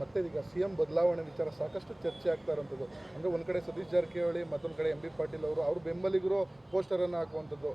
ಮತ್ತೆ ಈಗ ಸಿಎಂ ಬದಲಾವಣೆ ವಿಚಾರ ಸಾಕಷ್ಟು ಚರ್ಚೆ ಆಗ್ತಾ ಇರೋಂಥದ್ದು ಅಂದ್ರೆ ಒಂದ್ ಕಡೆ ಸತೀಶ್ ಜಾರಕಿಹೊಳಿ ಮತ್ತೊಂದ್ ಕಡೆ ಎಂ ಬಿ ಪಾಟೀಲ್ ಅವರು ಅವ್ರ ಬೆಂಬಲಿಗರು ಪೋಸ್ಟರ್ ಅನ್ನ ಹಾಕುವಂಥದ್ದು.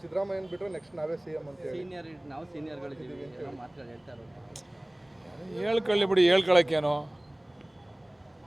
ಸಿದ್ದರಾಮಯ್ಯನ ಬಿಟ್ರೆ ನೆಕ್ಸ್ಟ್ ನಾವೇ ಸಿ ಎಂ ಅಂತ ಹೇಳಿ. ಸೀನಿಯರ್ ನಾವು ಹೇಳ್ಕೊಳ್ಳಿ ಬಿಡಿ ಹೇಳ್ಕೊಳಕ್ಕೇನು?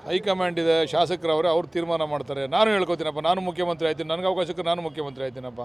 ಹೈಕಮಾಂಡ್ ಇದೆ ಶಾಸಕರವರೇ ಅವ್ರು ತೀರ್ಮಾನ ಮಾಡ್ತಾರೆ. ನಾನು ಹೇಳ್ಕೊತೀನಪ್ಪ ನಾನು ಮುಖ್ಯಮಂತ್ರಿ ಆಯ್ತೀನಿ. ನನಗೆ ಅವಕಾಶಕ್ಕೆ ನಾನು ಮುಖ್ಯಮಂತ್ರಿ ಆಯ್ತೀನಪ್ಪ.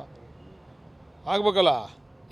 ಆಗ್ಬೇಕಲ್ಲ?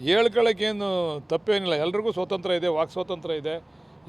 ಹೇಳ್ಕೊಳ್ಳೋಕ್ಕೇನು ತಪ್ಪೇನಿಲ್ಲ. ಎಲ್ರಿಗೂ ಸ್ವಾತಂತ್ರ್ಯ ಇದೆ ವಾಕ್ ಸ್ವಾತಂತ್ರ್ಯ ಇದೆ.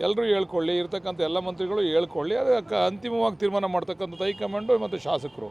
ಎಲ್ಲರೂ ಹೇಳ್ಕೊಳ್ಳಿ, ಇರ್ತಕ್ಕಂಥ ಎಲ್ಲ ಮಂತ್ರಿಗಳು ಹೇಳ್ಕೊಳ್ಳಿ ಅದಕ್ಕೆ ಅಂತಿಮವಾಗಿ ತೀರ್ಮಾನ ಮಾಡ್ತಕ್ಕಂಥದ್ದು ಹೈಕಮಾಂಡು ಮತ್ತು ಶಾಸಕರು.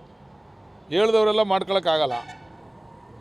ಹೇಳ್ದವರೆಲ್ಲ ಮಾಡ್ಕೊಳಕ್ಕಾಗಲ್ಲ.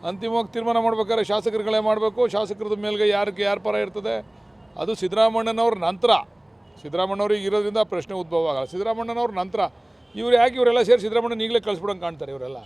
ಅಂತಿಮವಾಗಿ ತೀರ್ಮಾನ ಮಾಡ್ಬೇಕಾದ್ರೆ ಶಾಸಕರುಗಳೇ ಮಾಡಬೇಕು ಶಾಸಕರದ ಮೇಲ್ಗೆ ಯಾರಿಗೆ ಯಾರ ಪರ ಇರ್ತದೆ? ಅದು ಸಿದ್ದರಾಮಣ್ಣನವ್ರ ನಂತರ. ಸಿದ್ದರಾಮಣ್ಣವ್ರಿಗೆ ಇರೋದ್ರಿಂದ ಪ್ರಶ್ನೆ ಉದ್ಭವ ಆಗಲ್ಲ. ಸಿದ್ದರಾಮಣ್ಣನವ್ರ ನಂತರ. ಇವ್ರು ಯಾಕೆ ಇವರೆಲ್ಲ ಸೇರಿ ಸಿದ್ದರಾಮಣ್ಣನ ಈಗಲೇ ಕಳಿಸ್ಬಿಡಂಗೆ ಕಾಣ್ತಾರೆ ಇವರೆಲ್ಲ?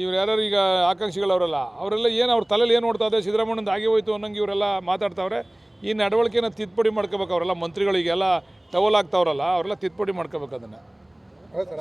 ಇವ್ರು ಯಾರು ಈಗ ಆಕಾಂಕ್ಷಿಗಳವರೆಲ್ಲ? ಅವರೆಲ್ಲ ಏನು ಅವ್ರ ತಲೆಯಲ್ಲಿ ಏನು ನೋಡ್ತಾ ಇದೆ? ಸಿದ್ದರಾಮಣ್ಣಂದು ಆಗಿ ಹೋಯ್ತು ಅನ್ನಂಗೆ ಇವರೆಲ್ಲ ಮಾತಾಡ್ತಾವ್ರೆ. ಈ ನಡವಳಿಕೆನ ತಿದ್ದುಪಡಿ ಮಾಡ್ಕೋಬೇಕು ಅವರೆಲ್ಲ ಮಂತ್ರಿಗಳಿಗೆಲ್ಲ ಟವಲ್ ಆಗ್ತಾವ್ರಲ್ಲ ಅವರೆಲ್ಲ ತಿದ್ದುಪಡಿ ಮಾಡ್ಕೋಬೇಕು ಅದನ್ನು.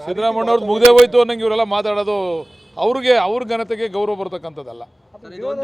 ಸಿದ್ದರಾಮಯ್ಯ ಅವ್ರದ್ದು ಮುಗ್ದೇ ಹೋಯ್ತು ಅನ್ನಂಗೆ ಇವರೆಲ್ಲ ಮಾತಾಡೋದು ಅವ್ರಿಗೆ ಅವ್ರ ಘನತೆಗೆ ಗೌರವ ಬರ್ತಕ್ಕಂಥದ್ದಲ್ಲ. ಸರ್ ಇದು ಒಂದು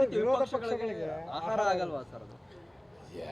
ಆಹಾರ ಆಗಲ್ವಾ ಸರ್ ಅದು?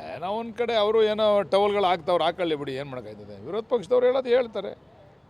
ಏನೋ ಒಂದು ಕಡೆ ಅವರು ಏನೋ ಟವಲ್ಗಳು ಆಗ್ತಾವ್ರು ಹಾಕೊಳ್ಳಿ ಬಿಡಿ ಏನು ಮಾಡೋಕ್ಕಾಯ್ತದೆ? ವಿರೋಧ ಪಕ್ಷದವ್ರು ಹೇಳೋದು ಹೇಳ್ತಾರೆ.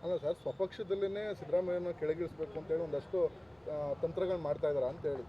ಅಲ್ಲ ಸರ್ ಸ್ವಪಕ್ಷದಲ್ಲೇ ಸಿದ್ದರಾಮಯ್ಯನ ಕೆಳಗಿಳಿಸ್ಬೇಕು ಅಂತೇಳಿ ಒಂದಷ್ಟು ತಂತ್ರಗಳನ್ನ ತಂತ್ರಗಳು ಮಾಡ್ತಾ ಇದ್ದಾರೆ ಅಂತ ಹೇಳಿ.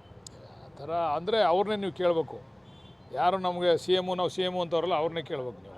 ಆ ಥರ ಅಂದರೆ ಅವ್ರನ್ನೇ ನೀವು ಕೇಳಬೇಕು. ಯಾರು ನಮಗೆ ಸಿ ಎಮ್ಮು ನಾವು ಸಿ ಎಮ್ಮು ಅಂತವ್ರಲ್ಲ ಅವ್ರನ್ನೇ ಕೇಳ್ಬೇಕು ನೀವು.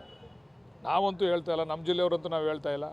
ನಾವಂತೂ ಹೇಳ್ತಾ ಇಲ್ಲ ನಮ್ಮ ಜಿಲ್ಲೆಯವರಂತೂ ನಾವು ಹೇಳ್ತಾ ಇಲ್ಲ.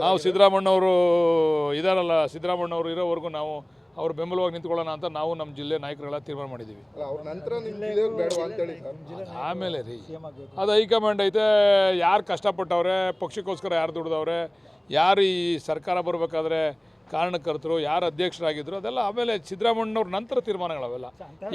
ನಾವು ಸಿದ್ದರಾಮಣ್ಣವರು ಇದಾರಲ್ಲ ಸಿದ್ದರಾಮಣ್ಣವರು ಇರೋವರೆಗೂ ನಾವು ಅವ್ರ ಬೆಂಬಲವಾಗಿ ನಿಂತ್ಕೊಳ್ಳೋಣ ಅಂತ ನಾವು ನಮ್ಮ ಜಿಲ್ಲೆ ನಾಯಕರೆಲ್ಲ ತೀರ್ಮಾನ ಮಾಡಿದ್ದೀವಿ ಆಮೇಲೆ ರೀ ಅದು ಹೈಕಮಾಂಡ್ ಐತೆ ಯಾರು ಕಷ್ಟಪಟ್ಟವ್ರೆ ಪಕ್ಷಕ್ಕೋಸ್ಕರ ಯಾರು ದುಡ್ದವ್ರೆ ಯಾರು ಈ ಸರ್ಕಾರ ಬರಬೇಕಾದ್ರೆ ಕಾರಣಕರ್ತರು ಯಾರು ಅಧ್ಯಕ್ಷರಾಗಿದ್ರು ಅದೆಲ್ಲ ಆಮೇಲೆ ಸಿದ್ದರಾಮಣ್ಣವ್ರ ನಂತರ ತೀರ್ಮಾನಗಳವೆಲ್ಲ.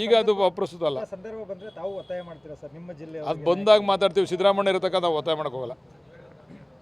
ಈಗ ಅದು ಅಪ್ರಸ್ತುತ ಅಲ್ಲ. ಸಂದರ್ಭ ಬಂದ್ರೆ ತಾವು ಒತ್ತಾಯ ಮಾಡ್ತೀರಾ ಸರ್? ನಿಮ್ಮ ಜಿಲ್ಲೆ ಅದು ಬಂದಾಗ ಮಾತಾಡ್ತೀವಿ ಸಿದ್ದರಾಮಣ್ಣ ಇರತಕ್ಕ ನಾವು ಒತ್ತಾಯ ಮಾಡಕ್ಕೆ ಹೋಗಲ್ಲ.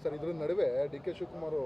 ಸರ್ ಇದ್ರ ನಡುವೆ ಡಿ ಕೆ ಶಿವಕುಮಾರ್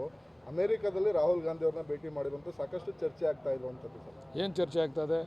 ಅಮೆರಿಕದಲ್ಲಿ ರಾಹುಲ್ ಗಾಂಧಿ ಅವ್ರನ್ನ ಭೇಟಿ ಮಾಡಿರುವಂಥ ಸಾಕಷ್ಟು ಚರ್ಚೆ ಆಗ್ತಾ ಇರುವಂಥದ್ದು ಸರ್. ಏನು ಚರ್ಚೆ ಆಗ್ತದೆ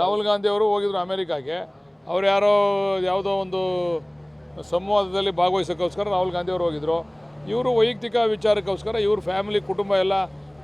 ರಾಹುಲ್ ಗಾಂಧಿ ಅವರು ಹೋಗಿದ್ರು ಅಮೆರಿಕಾಗೆ. ಅವ್ರು ಯಾರೋ ಯಾವುದೋ ಒಂದು ಸಂವಾದದಲ್ಲಿ ಭಾಗವಹಿಸೋಕ್ಕೋಸ್ಕರ ರಾಹುಲ್ ಗಾಂಧಿ ಅವರು ಹೋಗಿದ್ರು. ಇವರು ವೈಯಕ್ತಿಕ ವಿಚಾರಕ್ಕೋಸ್ಕರ ಇವ್ರ ಫ್ಯಾಮಿಲಿ ಕುಟುಂಬ ಎಲ್ಲ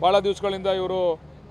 ಭಾಳ ದಿವಸಗಳಿಂದ ಇವರು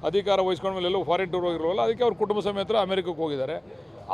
ಅಧಿಕಾರ ವಹಿಸ್ಕೊಂಡ ಮೇಲೆ ಎಲ್ಲೂ ಫಾರಿನ್ ಟೂರ್ ಹೋಗಿರೋಲ್ಲ ಅದಕ್ಕೆ ಅವ್ರ ಕುಟುಂಬ ಸಮೇತ ಅಮೆರಿಕಕ್ಕೆ ಹೋಗಿದ್ದಾರೆ.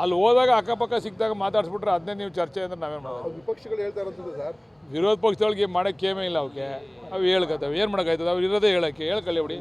ಅಲ್ಲಿ ಹೋದಾಗ ಅಕ್ಕಪಕ್ಕ ಸಿಕ್ಕಿದಾಗ ಮಾತಾಡಿಸ್ಬಿಟ್ರೆ ಅದನ್ನೇ ನೀವು ಚರ್ಚೆ ಅಂದ್ರೆ ನಾವೇನು ಮಾಡೋದು? ವಿಪಕ್ಷಗಳು ಹೇಳ್ತಾ ಇರ್ತದೆ ಸರ್. ವಿರೋಧ ಪಕ್ಷದೊಳಗೆ ಮಾಡೋಕ್ಕೆ ಏಮೇ ಇಲ್ಲ ಅವಕ್ಕೆ ಅವು ಹೇಳ್ಕತ್ತವೆ. ಏನು ಮಾಡೋಕ್ಕಾಯ್ತದೆ? ಅವ್ರು ಇರೋದೇ ಹೇಳೋಕ್ಕೆ. ಹೇಳ್ಕಲ್ಲಿ ಬಿಡಿ.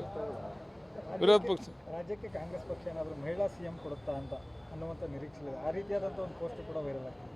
ವಿರೋಧ ಪಕ್ಷ ರಾಜ್ಯಕ್ಕೆ ಕಾಂಗ್ರೆಸ್ ಪಕ್ಷ ಏನಾದರೂ ಮಹಿಳಾ ಸಿಎಂ ಕೊಡುತ್ತಾ ಅಂತ ಅನ್ನುವಂಥ ನಿರೀಕ್ಷೆ ಇದೆ. ಆ ರೀತಿಯಾದಂಥ ಒಂದು ಪೋಸ್ಟ್ ಕೂಡ ವೈರಲ್ ಆಗ್ತದೆ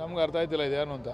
ನಮ್ಗೆ ಅರ್ಥ ಆಯ್ತಿಲ್ಲ ಇದೇನು ಅಂತ.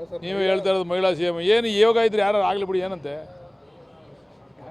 ನೀವೇ ನೀವು ಹೇಳ್ತಾ ಇರೋದು ಮಹಿಳಾ ಸಿ ಎಂ ಏನು ಯೋಗ ಇದ್ರೆ ಯಾರು ಆಗಲಿ ಬಿಡಿ ಏನಂತೆ?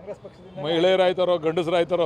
ಕಾಂಗ್ರೆಸ್ ಪಕ್ಷದಿಂದ ಮಹಿಳೆಯರು ಆಯ್ತಾರೋ ಗಂಡಸರು ಆಯ್ತಾರೋ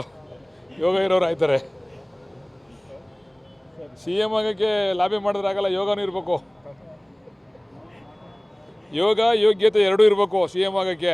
ಯೋಗ ಇರೋರು ಆಯ್ತಾರೆ. ಸಿ ಎಂ ಆಗೋಕ್ಕೆ ಲಾಬಿ ಮಾಡಿದ್ರೆ ಆಗಲ್ಲ ಯೋಗನೂ ಇರಬೇಕು. ಯೋಗ ಯೋಗ್ಯತೆ ಎರಡೂ ಇರಬೇಕು ಸಿ ಎಂ ಆಗೋಕ್ಕೆ.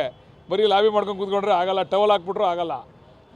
ಬರೀ ಲಾಬಿ ಮಾಡ್ಕೊಂಡು ಕೂತ್ಕೊಂಡ್ರೆ ಆಗಲ್ಲ ಟವಲ್ ಹಾಕ್ಬಿಟ್ರು ಆಗಲ್ಲ.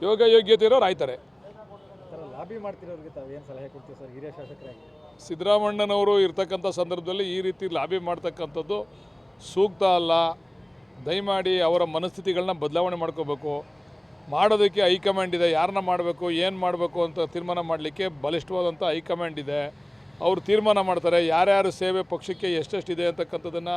ಯೋಗ ಯೋಗ್ಯತೆ ಇರೋರು ಆಯ್ತಾರೆ. ಸಿದ್ದರಾಮಣ್ಣನವರು ಇರ್ತಕ್ಕಂಥ ಸಂದರ್ಭದಲ್ಲಿ ಈ ರೀತಿ ಲಾಬಿ ಮಾಡ್ತಕ್ಕಂಥದ್ದು ಸೂಕ್ತ ಅಲ್ಲ. ದಯಮಾಡಿ ಅವರ ಮನಸ್ಥಿತಿಗಳನ್ನ ಬದಲಾವಣೆ ಮಾಡ್ಕೋಬೇಕು. ಮಾಡೋದಕ್ಕೆ ಹೈಕಮಾಂಡ್ ಇದೆ ಯಾರನ್ನ ಮಾಡಬೇಕು, ಏನು ಮಾಡಬೇಕು ಅಂತ ತೀರ್ಮಾನ ಮಾಡಲಿಕ್ಕೆ ಬಲಿಷ್ಠವಾದಂಥ ಹೈಕಮಾಂಡ್ ಇದೆ. ಅವರು ತೀರ್ಮಾನ ಮಾಡ್ತಾರೆ, ಯಾರ್ಯಾರು ಸೇವೆ ಪಕ್ಷಕ್ಕೆ ಎಷ್ಟೆಷ್ಟಿದೆ ಅಂತಕ್ಕಂಥದ್ದನ್ನು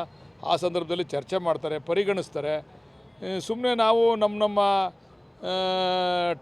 ಆ ಸಂದರ್ಭದಲ್ಲಿ ಚರ್ಚೆ ಮಾಡ್ತಾರೆ, ಪರಿಗಣಿಸ್ತಾರೆ. ಸುಮ್ಮನೆ ನಾವು ನಮ್ಮ ನಮ್ಮ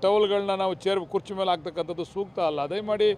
ಟವಲ್ಗಳನ್ನ ನಾವು ಚೇರ್, ಕುರ್ಚಿ ಮೇಲೆ ಹಾಕ್ತಕ್ಕಂಥದ್ದು ಸೂಕ್ತ ಅಲ್ಲ. ದಯಮಾಡಿ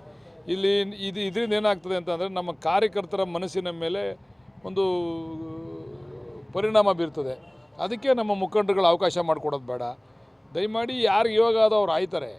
ಇಲ್ಲಿ, ಇದು, ಇದರಿಂದ ಏನಾಗ್ತದೆ ಅಂತಂದರೆ ನಮ್ಮ ಕಾರ್ಯಕರ್ತರ ಮನಸ್ಸಿನ ಮೇಲೆ ಒಂದು ಪರಿಣಾಮ ಬೀರ್ತದೆ. ಅದಕ್ಕೆ ನಮ್ಮ ಮುಖಂಡರುಗಳು ಅವಕಾಶ ಮಾಡಿಕೊಡೋದು ಬೇಡ. ದಯಮಾಡಿ ಯಾರು ಯೋಗ ಆದೋ ಅವ್ರು ಆಯ್ತಾರೆ.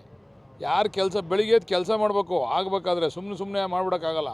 ಯಾರು ಕೆಲಸ ಬೆಳಿಗ್ಗೆ ಎದ್ದು ಕೆಲಸ ಮಾಡಬೇಕು, ಆಗಬೇಕಾದ್ರೆ ಸುಮ್ಮನೆ ಸುಮ್ಮನೆ ಮಾಡ್ಬಿಡೋಕ್ಕಾಗಲ್ಲ.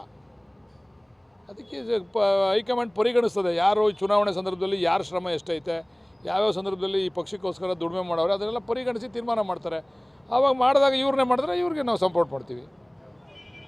ಅದಕ್ಕೆ ಪ ಹೈಕಮಾಂಡ್ ಪರಿಗಣಿಸ್ತದೆ. ಯಾರು ಚುನಾವಣೆ ಸಂದರ್ಭದಲ್ಲಿ ಯಾರ ಶ್ರಮ ಎಷ್ಟೈತೆ, ಯಾವ್ಯಾವ ಸಂದರ್ಭದಲ್ಲಿ ಈ ಪಕ್ಷಕ್ಕೋಸ್ಕರ ದುಡಿಮೆ ಮಾಡೋರು ಅದನ್ನೆಲ್ಲ ಪರಿಗಣಿಸಿ ತೀರ್ಮಾನ ಮಾಡ್ತಾರೆ. ಆವಾಗ ಮಾಡಿದಾಗ ಇವ್ರನ್ನೇ ಮಾಡಿದ್ರೆ ಇವ್ರಿಗೆ ನಾವು ಸಪೋರ್ಟ್ ಮಾಡ್ತೀವಿ.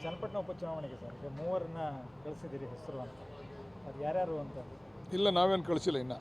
ಚನ್ನಪಟ್ಟಣ ಉಪಚುನಾವಣೆಗೆ ಸರ್ ಮೂವರನ್ನ ಕಳಿಸಿದ್ದೀರಿ ಹೆಸರು ಅಂತ. ಅದು ಯಾರ್ಯಾರು ಅಂತ? ಇಲ್ಲ ನಾವೇನು ಕಳಿಸಿಲ್ಲ ಇನ್ನು.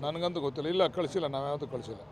ನನಗಂತೂ ಗೊತ್ತಿಲ್ಲ. ಇಲ್ಲ ಕಳಿಸಿಲ್ಲ ನಾವ್ಯಾವತ್ತೂ ಕಳಿಸಿಲ್ಲ.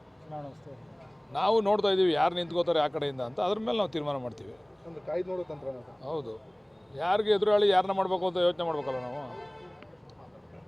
ನಾವು ನೋಡ್ತಾ ಇದ್ದೀವಿ ಯಾರು ನಿಂತ್ಕೋತಾರೆ ಆ ಕಡೆಯಿಂದ ಅಂತ. ಅದ್ರ ಮೇಲೆ ನಾವು ತೀರ್ಮಾನ ಮಾಡ್ತೀವಿ. ಒಂದು ಕಾಯ್ದು ನೋಡೋ ತಂತ್ರನ ಸರ್ ಹೌದು. ಯಾರಿಗೆ ಎದುರಾಳಿ ಯಾರನ್ನ ಮಾಡಬೇಕು ಅಂತ ಯೋಚನೆ ಮಾಡ್ಬೇಕಲ್ಲ ನಾವು?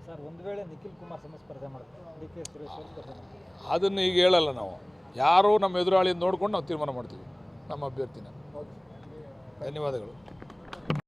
ಸರ್ ಒಂದು ವೇಳೆ ನಿಖಿಲ್ ಕುಮಾರಸ್ವಾಮಿ ಸ್ಪರ್ಧೆ ಮಾಡ್ತಾರೆ. ಡಿ ಕೆ ಸುರೇಶ್ ಅವರು ಸ್ಪರ್ಧೆ ಅದನ್ನು ಈಗ ಹೇಳಲ್ಲ ನಾವು. ಯಾರು ನಮ್ಮ ಎದುರಾಳಿ ನೋಡ್ಕೊಂಡು ನಾವು ತೀರ್ಮಾನ ಮಾಡ್ತೀವಿ ನಮ್ಮ ಅಭ್ಯರ್ಥಿನ. ಧನ್ಯವಾದಗಳು.